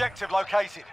objective located.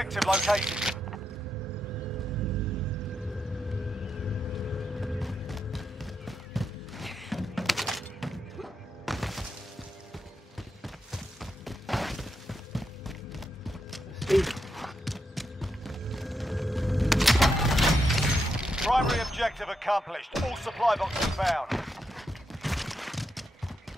Objective located.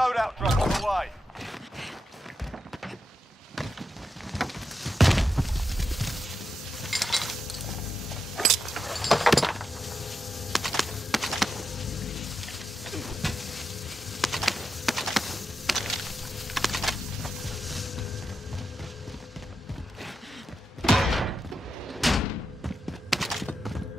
Loadout drop on the way.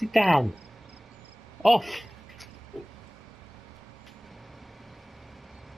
Rusty down. Off.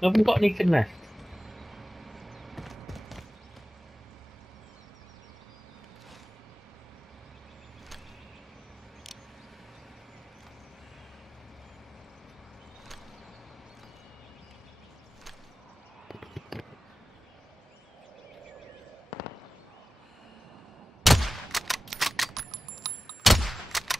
I haven't got anything left.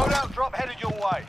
Loadout drop headed your way.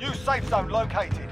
New safe zone located.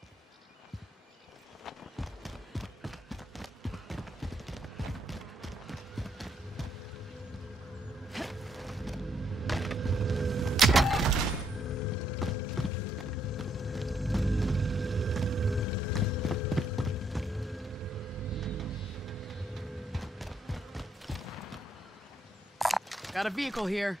Got a vehicle here.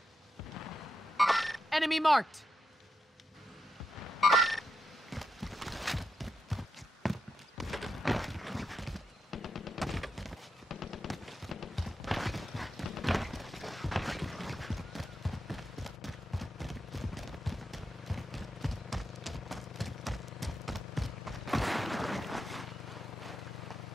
Enemy marked.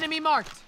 Enemy marked.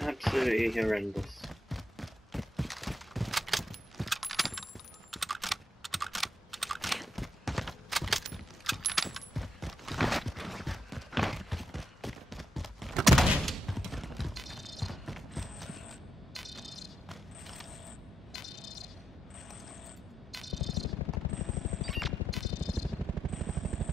Absolutely horrendous.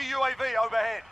Enemy UAV overhead.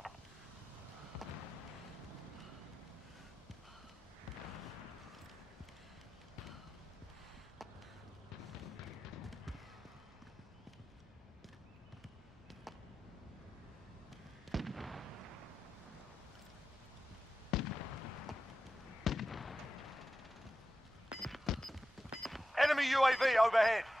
UAV overhead.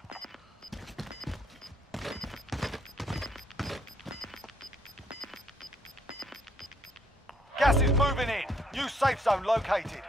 New safe zone located.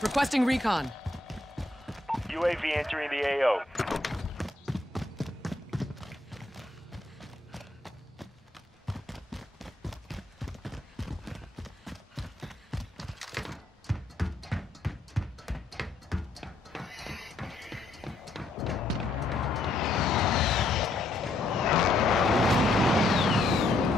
Requesting recon. UAV entering the AO.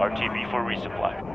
RTB for resupply.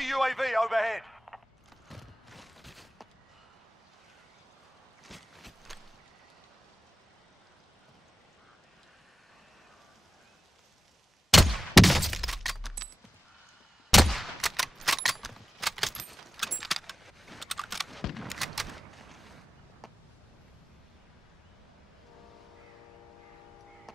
UAV overhead.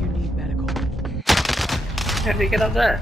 You need medical. How did he get up there?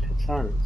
Dead silence.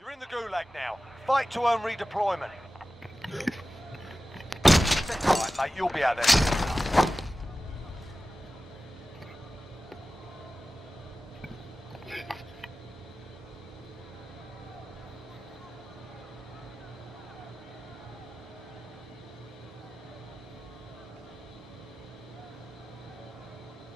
You're in the gulag now. Fight to earn redeployment. Alright, mate, you'll be out there.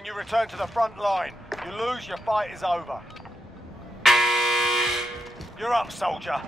And you return to the front line. You lose, your fight is over. You're up, soldier.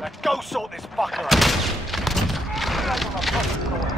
Now go sort this fucker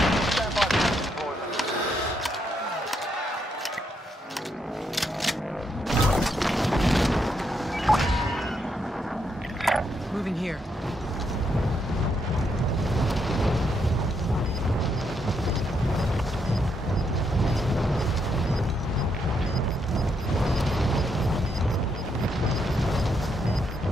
out.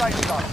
Safe zone.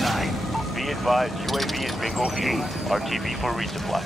Nine, Be advised, UAV is bingo fuel. RTB for resupply.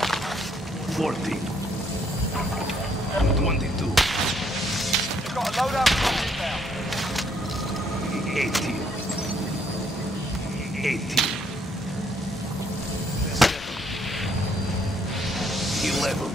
fourteen, twenty-two, You've got a loadout drop inbound. eighteen, eighteen, eleven,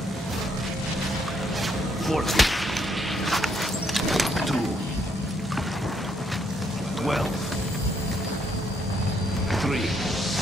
fourteen, three,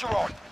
pressure on.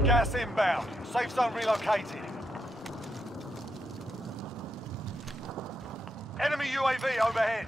Got gas inbound. Safe zone relocated. Enemy UAV overhead.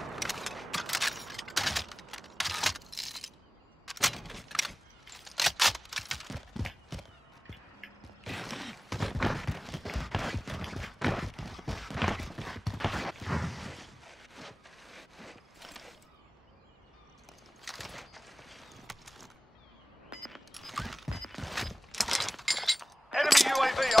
Enemy UAV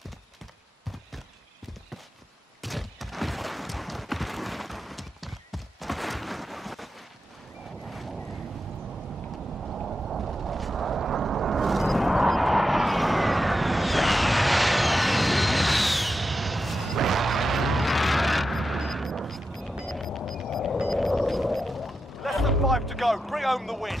Five to go. Bring home the win.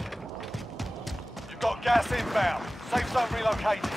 You've got gas inbound. Safe zone relocated.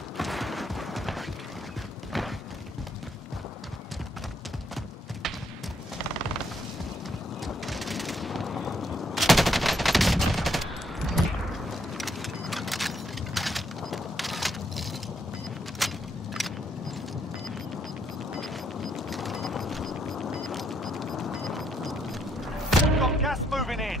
You've got gas moving in.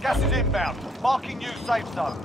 Gas is inbound. Marking new safe zone.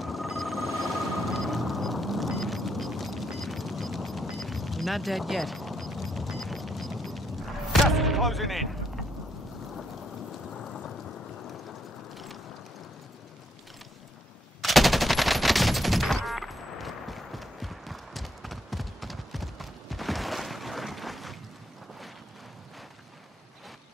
You're not dead yet. Gas is closing in.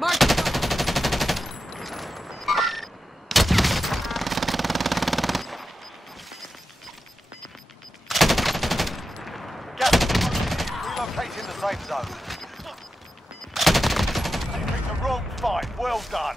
Mark! Gas is closing in. Relocating the safe zone. You picked the wrong fight. Well done.